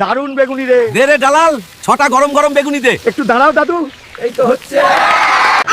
দারুণ বেগুনি রে। দে রে দালাল ছটা গরম গরম বেগুনি দে একটু দাঁড়াও দাদু। এই তো হচ্ছে।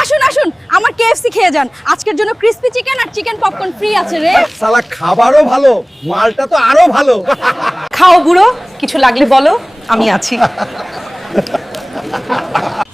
আসুন আসুন আমার কেএফসি খেয়ে যান। আজকের জন্য ক্রিসপি চিকেন আর চিকেন পপকর্ন ফ্রি আছে রে। সালা খাবারও ভালো মালটা তো আরও ভালো। খাও বুড়ো কিছু লাগলে বলো আমি আছি।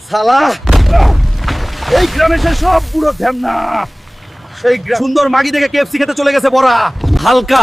সালা এই গ্রামে সে সব পুরো ধ্যামনা সেই সুন্দর মাগি দেখে কেএফসি খেতে চলে গেছে বড়া। হালকা।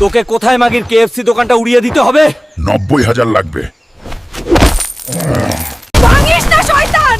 তোকে কোথায় মাগির কেএফসি দোকানটা উড়িয়ে দিতে হবে? নব্বই হাজার লাগবে। ভাঙিস না শয়তান!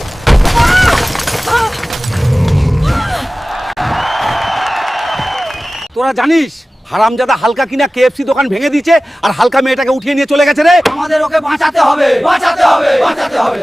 তোরা জানিস হারামজাদা হালকা কিনা কেএফসি দোকান ভেঙে দিয়েছে আর হালকা মেয়েটাকে উঠিয়ে নিয়ে চলে গেছে রে? আমাদের ওকে বাঁচাতে হবে বাঁচাতে হবে বাঁচাতে হবে।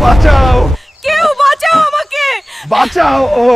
বাঁচাও। কেউ বাঁচাও আমাকে! বাঁচাও ও।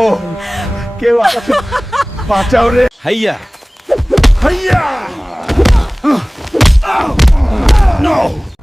কেউ? বাঁচাও রে। হাইয়া। হাইয়া।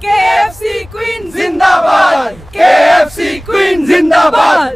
কেএফসি Queen জিন্দাবাদ KFC Queen জিন্দাবাদ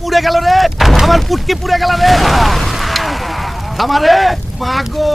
পুড়ে গেল রে। আমার পুটকি পুড়ে গেল রে। আমারে মাগো